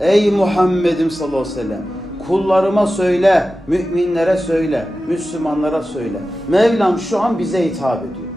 Ey Muhammed'im sallallahu aleyhi ve sellem kullarıma söyle, müminlere söyle, Müslümanlara söyle. Mevlam şu an bize hitap ediyor.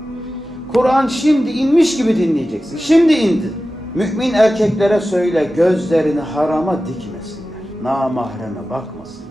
Kur'an şimdi inmiş gibi dinleyeceksin. Şimdi indi. Mümin erkeklere söyle gözlerini harama dikmesinler. Namahreme bakmasınlar.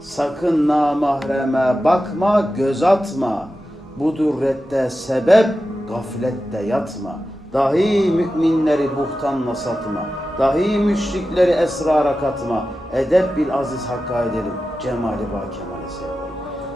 Sakın namahreme bakma, göz atma. Budur redde sebep, gaflette yatma. Dahi müminleri buhtanla satma. Dahi müşrikleri esrara katma. Edep bil aziz hakka edelim. Cemali ba kemale sevelim.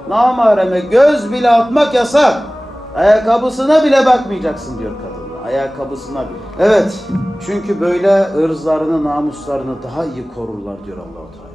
Namahreme göz bile atmak yasak. Ayakkabısına bile bakmayacaksın diyor kadınlar. Ayakkabısına bile. Evet. Çünkü böyle ırzlarını, namuslarını daha iyi korurlar diyor Allahu Teala.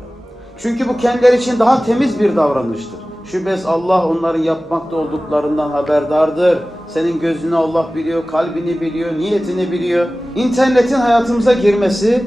Çünkü bu kendileri için daha temiz bir davranıştır. Şüphesiz Allah onların yapmakta olduklarından haberdardır. Senin gözünü Allah biliyor, kalbini biliyor, niyetini biliyor. İnternetin hayatımıza girmesi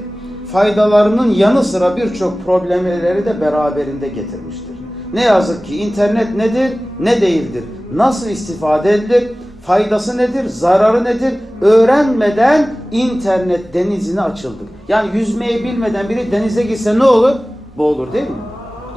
faydalarının yanı sıra birçok problemleri de beraberinde getirmiştir. Ne yazık ki internet nedir, ne değildir, nasıl istifade edilir, faydası nedir, zararı nedir öğrenmeden internet denizine açıldık. Yani yüzmeyi bilmeden biri denize girse ne olur? Boğulur değil mi?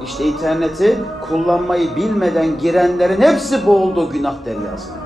İşte interneti kullanmayı bilmeden girenlerin hepsi boğuldu günah deryasına.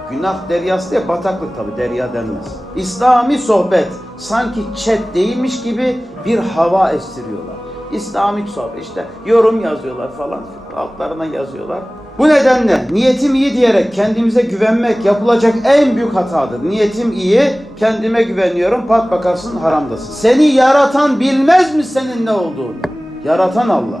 Günah deryası diye bataklık tabi derya denmez. İslami sohbet sanki chat değilmiş gibi bir hava estiriyorlar. İslami sohbet işte yorum yazıyorlar falan altlarına yazıyorlar. Bu nedenle niyetim iyi diyerek kendimize güvenmek yapılacak en büyük hatadır. Niyetim iyi, kendime güveniyorum, pat bakarsın haramdasın. Seni yaratan bilmez mi senin ne olduğunu? Yaratan Allah.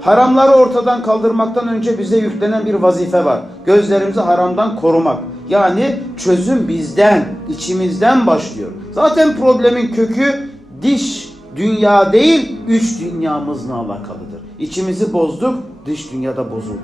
Haramları ortadan kaldırmaktan önce bize yüklenen bir vazife var. Gözlerimizi haramdan korumak. Yani çözüm bizden, içimizden başlıyor. Zaten problemin kökü diş dünya değil, üç dünyamızla alakalıdır. İçimizi bozduk, dış dünyada bozuldu.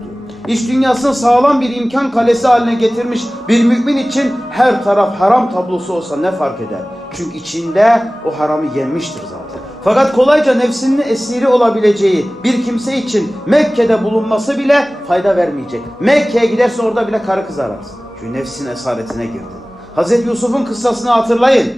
İç dünyasını sağlam bir imkan kalesi haline getirmiş bir mümin için her taraf haram tablosu olsa ne fark eder? Çünkü içinde o haramı yenmiştir zaten. Fakat kolayca nefsinin esiri olabileceği bir kimse için Mekke'de bulunması bile fayda vermeyecek. Mekke'ye giderse orada bile karı kız ararsın. Çünkü nefsin esaretine girdin. Hazreti Yusuf'un kıssasını hatırlayın.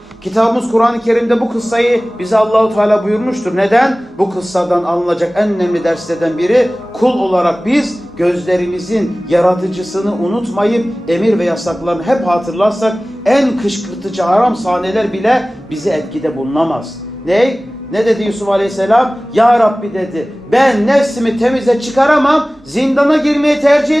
Kitabımız Kur'an-ı Kerim'de bu kıssayı bize Allahu Teala buyurmuştur. Neden? Bu kıssadan alınacak en önemli derslerden biri kul olarak biz gözlerimizin yaratıcısını unutmayıp emir ve yasaklarını hep hatırlarsak en kışkırtıcı haram sahneler bile bize etkide bulunamaz. Ne? Ne dedi Yusuf Aleyhisselam? Ya Rabbi dedi ben nefsimi temize çıkaramam zindana girmeyi tercih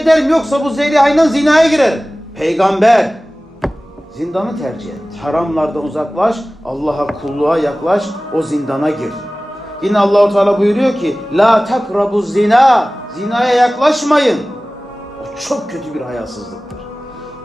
ederim yoksa bu zelihayla zinaya girerim. Peygamber Zindanı tercih et. Haramlardan uzaklaş, Allah'a kulluğa yaklaş, o zindana gir. Yine Allahu Teala buyuruyor ki: "La takrabu zina." Zinaya yaklaşmayın. O çok kötü bir hayasızlıktır.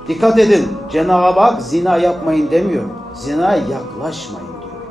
Dikkat edin. Cenab-ı Hak zina yapmayın demiyor. Zinaya yaklaşmayın diyor.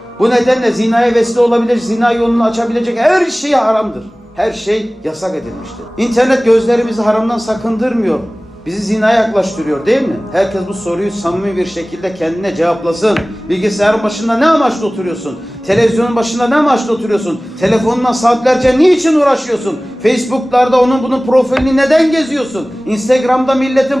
Bu nedenle zinaya vesile olabilir, zina yolunu açabilecek her şey haramdır. Her şey yasak edilmiştir. İnternet gözlerimizi haramdan sakındırmıyor. Bizi zinaya yaklaştırıyor değil mi? Herkes bu soruyu samimi bir şekilde kendine cevaplasın. Bilgisayarın başında ne amaçla oturuyorsun? Televizyonun başında ne amaçla oturuyorsun? Telefonuna saatlerce niçin uğraşıyorsun? Facebook'larda onun bunun profilini neden geziyorsun? Instagram'da milletin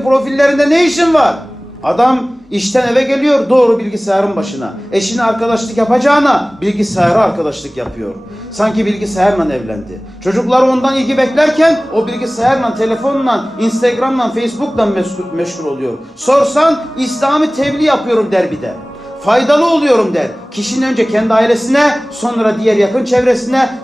profillerinde ne işin var? Adam işten eve geliyor doğru bilgisayarın başına. Eşine arkadaşlık yapacağına bilgisayara arkadaşlık yapıyor. Sanki bilgisayarla evlendi. Çocuklar ondan ilgi beklerken o bilgisayarla, telefonla, Instagram'la, Facebook'la meşgul, oluyor. Sorsan İslami tebliğ yapıyorum der bir de. Faydalı oluyorum der. Kişinin önce kendi ailesine, sonra diğer yakın çevresine,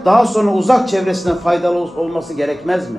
daha sonra uzak çevresine faydalı olması gerekmez mi?